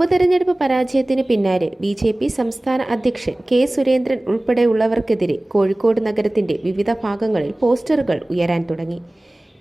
ഉപതെരഞ്ഞെടുപ്പ് പരാജയത്തിന് പിന്നാലെ ബി ജെ പി സംസ്ഥാന അധ്യക്ഷൻ കെ സുരേന്ദ്രൻ ഉൾപ്പെടെയുള്ളവർക്കെതിരെ കോഴിക്കോട് നഗരത്തിന്റെ വിവിധ ഭാഗങ്ങളിൽ പോസ്റ്ററുകൾ ഉയരാൻ തുടങ്ങി.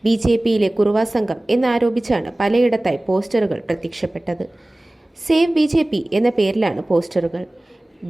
ബി ജെ പിയിലെ കുറുവാ സംഘം എന്നാരോപിച്ചാണ് പലയിടത്തായി പോസ്റ്ററുകൾ പ്രത്യക്ഷപ്പെട്ടത്. സേവ് ബി ജെ പി എന്ന പേരിലാണ് പോസ്റ്ററുകൾ.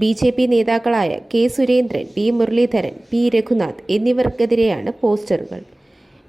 ബി ജെ പി നേതാക്കളായ K Surendran P Muraleedharan P Raghunath എന്നിവർക്കെതിരെയാണ് പോസ്റ്ററുകൾ.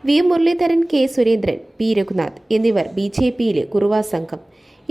V Muraleedharan K Surendran P Raghunath എന്നിവർ ബി ജെ പിയിലെ കുറുവാ സംഘം.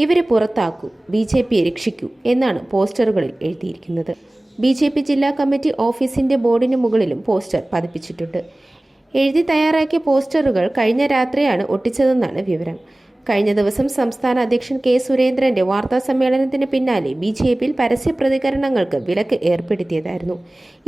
ഇവരെ പുറത്താക്കൂ ബി ജെ പിയെ രക്ഷിക്കൂ എന്നാണ് പോസ്റ്ററുകളിൽ എഴുതിയിരിക്കുന്നത്. ബി ജെ പി ജില്ലാ കമ്മിറ്റി ഓഫീസിന്റെ ബോർഡിന് മുകളിലും പോസ്റ്റർ പതിപ്പിച്ചിട്ടുണ്ട്. എഴുതി തയ്യാറാക്കിയ പോസ്റ്ററുകൾ കഴിഞ്ഞ രാത്രിയാണ് ഒട്ടിച്ചതെന്നാണ് വിവരം. കഴിഞ്ഞ ദിവസം സംസ്ഥാന അധ്യക്ഷൻ കെ സുരേന്ദ്രന്റെ വാർത്താ സമ്മേളനത്തിന് പിന്നാലെ ബി ജെ പിയിൽ പരസ്യ പ്രതികരണങ്ങൾക്ക് വിലക്ക് ഏർപ്പെടുത്തിയതായിരുന്നു.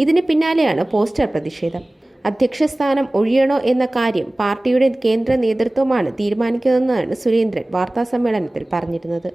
ഇതിന് പിന്നാലെയാണ് പോസ്റ്റർ പ്രതിഷേധം. അധ്യക്ഷ സ്ഥാനം ഒഴിയണോ എന്ന കാര്യം പാർട്ടിയുടെ കേന്ദ്ര നേതൃത്വമാണ് തീരുമാനിക്കുന്നതെന്നാണ് സുരേന്ദ്രൻ വാർത്താസമ്മേളനത്തിൽ പറഞ്ഞിരുന്നത്.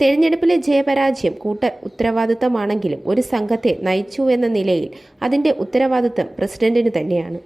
തെരഞ്ഞെടുപ്പിലെ ജയപരാജയം കൂട്ട ഉത്തരവാദിത്തമാണെങ്കിലും ഒരു സംഘത്തെ നയിച്ചു എന്ന നിലയിൽ അതിന്റെ ഉത്തരവാദിത്തം പ്രസിഡന്റിന് തന്നെയാണ്.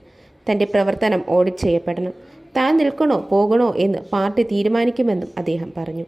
തന്റെ പ്രവർത്തനം ഓഡിറ്റ് ചെയ്യപ്പെടണം. താൻ നിൽക്കണോ പോകണോ എന്ന് പാർട്ടി തീരുമാനിക്കുമെന്നും അദ്ദേഹം പറഞ്ഞു.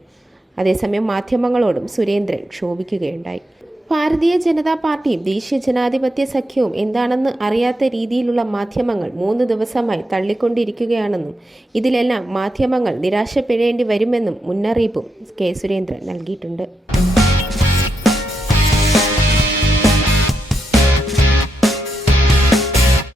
അതേസമയം മാധ്യമങ്ങളോടും സുരേന്ദ്രൻ ക്ഷോഭിക്കുകയുണ്ടായി. ഭാരതീയ ജനതാ പാർട്ടിയും ദേശീയ ജനാധിപത്യ സഖ്യവും എന്താണെന്ന് അറിയാത്ത രീതിയിലുള്ള മാധ്യമങ്ങൾ മൂന്ന് ദിവസമായി തള്ളിക്കൊണ്ടിരിക്കുകയാണെന്നും ഇതിലെല്ലാം മാധ്യമങ്ങൾ നിരാശപ്പെടേണ്ടി വരുമെന്നും മുന്നറിയിപ്പും കെ സുരേന്ദ്രൻ നൽകിയിട്ടുണ്ട്.